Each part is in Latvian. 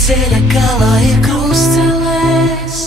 ceļa galā ir krustcelēs,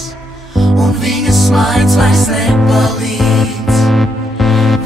un viņas smaids vairs nepalīdz.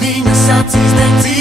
Viņas acīs deg dzirkstelēs,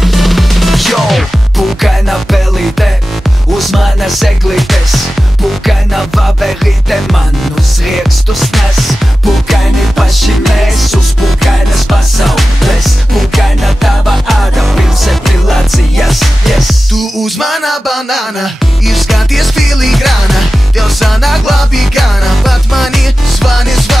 manas eglītes Pūkaina vaverīte man uz riekstus nes Pūkaini paši mēs uz pūkainas pasaules Pūkaina tava āda pirms epilācijas, yes Tu uz manā banāna izskaties filigrāna Tev sanāk labi gana, pat mani zvani. zvana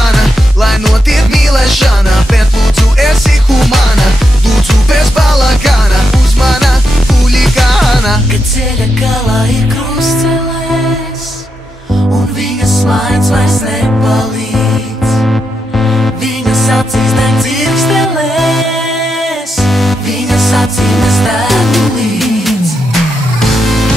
viņas smaids vairs nepalīdz.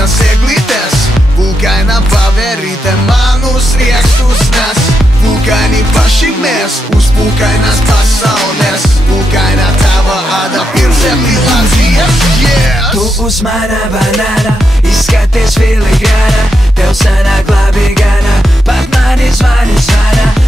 Uz manas eglītes Pūkaina paverīte man uz riekstus nes. Pūkaini paši mēs uz pūkainas pasaules. Pūkaina tava āda pirms epilācijas Yes! Tu uz mana banāna izskaties filigrāna. Tev sanāk labi gana, pat mani zvani zvana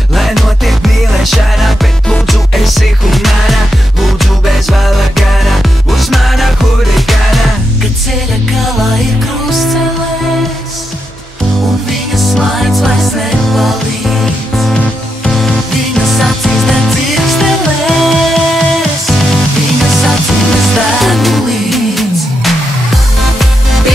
snap all